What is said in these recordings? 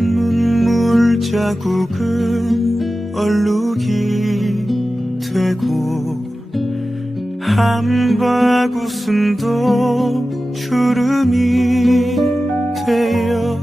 눈물 자국은 얼룩이 되고 한바구음도 주름이 되어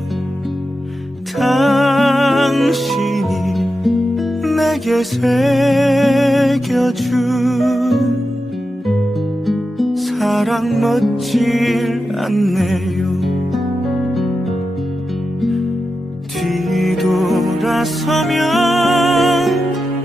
당신이 내게 새겨준 사랑 멋질 않네요. 뒤 뒤돌아서면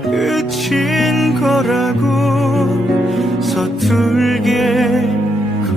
끝인 거라고 서툴게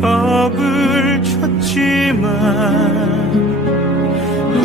겁을 줬지만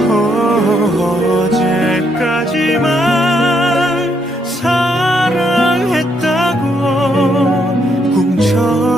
어, 어제까지만 사랑했다고 꿈쳐